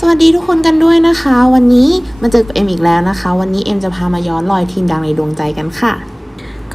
สวัสดีทุกคนกันด้วยนะคะ วันนี้มาเจอกับเอ็มอีกแล้วนะคะ วันนี้เอ็มจะพามาย้อนรอยทีมดังในดวงใจกันค่ะ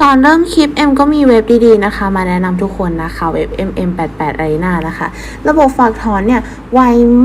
ก่อนเริ่มคลิปเอ็มก็มีเว็บดีๆนะคะ มาแนะนำทุกคนนะคะเว็บ MM88 Arena นะคะ ระบบฝากถอนเนี่ยไว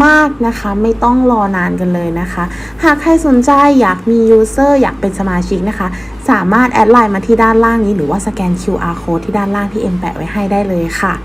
มากนะคะ ไม่ต้องรอนานกันเลยนะคะ หากใครสนใจอยากมียูเซอร์อยากเป็นสมาชิกนะคะ สามารถแอดไลน์มาที่ด้านล่างนี้หรือว่าสแกน QR code ที่ด้านล่างที่เอ็มแปะไว้ให้ได้เลยค่ะ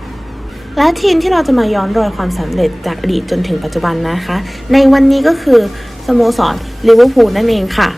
และทีมที่เราจะมาย้อนรอยความสำเร็จจากอดีตจนถึงปัจจุบันนะคะ ในวันนี้ก็คือสโมสรลิเวอร์พูลนั่นเองค่ะ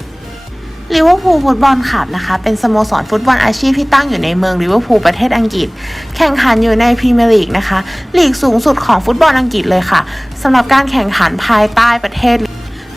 ลิเวอร์พูลฟุตบอลคลับนะคะ เป็นสโมสรฟุตบอลอาชีพที่ตั้งอยู่ในเมืองลิเวอร์พูลประเทศอังกฤษ แข่งขันอยู่ในพรีเมียร์ลีกนะคะลีกสูงสุดของฟุตบอลอังกฤษเลยค่ะสำหรับการแข่งขันภายใต้ประเทศ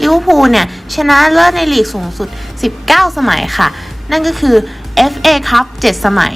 ลิเวอร์พูลเนี่ยชนะเลิศในลีกสูงสุด 19 สมัยค่ะ นั่นก็คือ FA คัพ7สมัย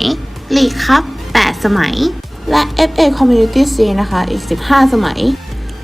ลีกคัพ8สมัย และ FA Community Shield นะคะ อีก 15 สมัย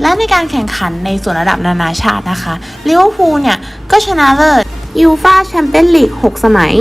และในการแข่งขันในส่วนระดับนานาชาตินะคะลิเวอร์พูลเนี่ย ก็ชนะเลิศยูฟาแชมเปี้ยนลีก 6 สมัย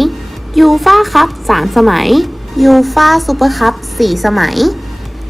ยูฟาคัพ 3 สมัยยูฟาซูเปอร์คัพ 4 สมัย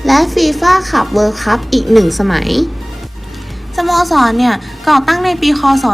และฟีฟ่าคัพเวิลด์คัพอีก 1 สมัยสโมสรเนี่ยก่อตั้งในปีคศ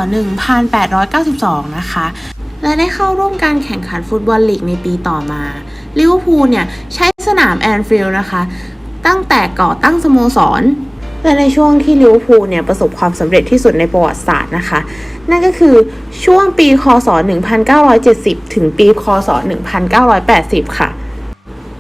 1892 นะคะ และได้เข้าร่วมการแข่งขันฟุตบอลลีกในปีต่อมาลิเวอร์พูลเนี่ยใช้ สนามแอนฟิลด์นะคะ ตั้งแต่ก่อตั้งสโมสร และในช่วงที่ลิเวอร์พูลเนี่ยประสบความสำเร็จที่สุดในประวัติศาสตร์นะคะ นั่นก็คือช่วงปีคศ 1970 ถึงปีคศ 1980 ค่ะ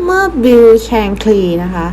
เมื่อบิลแชงคลีนะคะ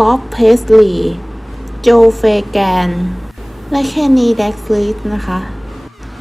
บ๊อบเพสลีย์โจเฟแกน และเคนนีแด็กฟลีตนะคะ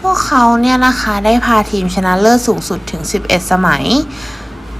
พวกเขาเนี่ยนะคะได้พาทีมชนะเลิศสูงสุดถึง 11 สมัย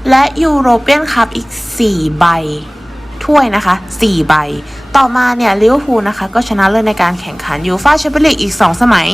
และยูโรเปียนคัพอีก 4 ใบ ถ้วยนะคะ 4 ใบ ต่อมาเนี่ยลิเวอร์พูลนะคะ ก็ชนะเลิศในการแข่งขันยูฟาแชมเปี้ยนลีกอีก 2 สมัย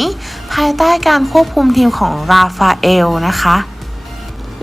ภายใต้การควบคุมทีมของราฟาเอลนะคะ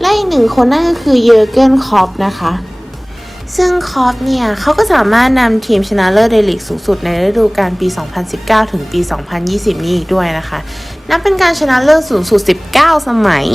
และอีกหนึ่งคนนั่นก็คือเยอร์เกนคอปนะคะ ซึ่งคอปเนี่ยเขาก็สามารถนำทีมชนะเลิศในลีกสูงสุดในฤดูกาลปี 2019 ถึงปี 2020 นี้อีกด้วยนะคะ นับเป็นการชนะเลิศสูงสุด 19 สมัย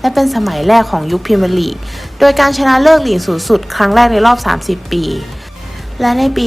และเป็นสมัยแรกของยุคพรีเมียร์ลีก โดยการชนะเลิศลีกสูงสุดครั้งแรกในรอบ 30 ปี และในปี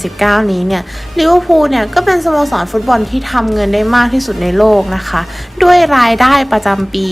2019 นี้เนี่ยลิเวอร์พูลเนี่ยก็เป็นสโมสรฟุตบอลที่ทำเงินได้มากที่สุดในโลกนะคะ ด้วยรายได้ประจำปี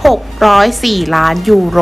604 ล้านยูโร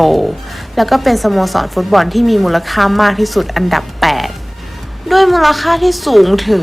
แล้วก็เป็นสโมสรฟุตบอลที่มีมูลค่ามากที่สุดอันดับ 8 ด้วยมูลค่าที่สูงถึง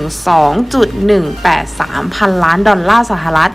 2.183 พันล้านดอลลาร์สหรัฐ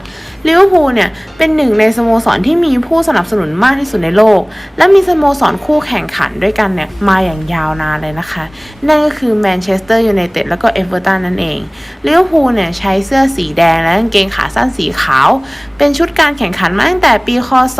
ลิเวอร์พูลเนี่ยเป็นหนึ่งในสโมสรที่มีผู้สนับสนุนมากที่สุดในโลก และมีสโมสรคู่แข่งขันด้วยกันเนี่ยมาอย่างยาวนานเลยนะคะ นั่นก็คือแมนเชสเตอร์ยูไนเต็ดแล้วก็เอเวอร์ตันนั่นเองลิเวอร์พูลเนี่ยใช้เสื้อสีแดงและกางเกงขาสั้นสีขาว เป็นชุดการแข่งขันมาตั้งแต่ปีคศ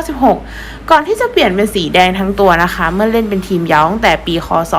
1896 ก่อนที่จะเปลี่ยนเป็นสีแดงทั้งตัวนะคะ เมื่อเล่นเป็นทีมยาวตั้งแต่ปีคศ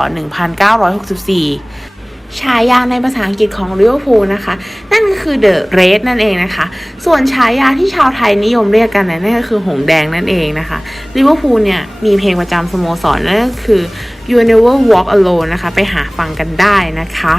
1964 ฉายาในภาษาอังกฤษของลิเวอร์พูลนะคะ นั่นก็คือ The Red นั่นเองนะคะ ส่วนฉายาที่ชาวไทยนิยมเรียกกันนะนั่นก็คือหงแดงนั่นเองนะคะลิเวอร์พูลเนี่ยมีเพลงประจำสโมสรนั่นก็คือ You Never Walk Alone นะคะ ไปหาฟังกันได้นะคะ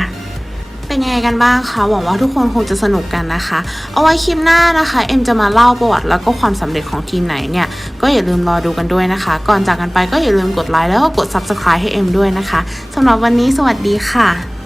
เป็นยังไงกันบ้างคะหวังว่าทุกคนคงจะสนุกกันนะคะ เอาไว้คลิปหน้านะคะเอ็มจะมาเล่าประวัติแล้วก็ความสำเร็จของทีมไหนเนี่ยก็อย่าลืมรอดูกันด้วยนะคะ ก่อนจากกันไปก็อย่าลืมกดไลค์แล้วก็กด Subscribe ให้เอ็มด้วยนะคะสำหรับวันนี้สวัสดีค่ะ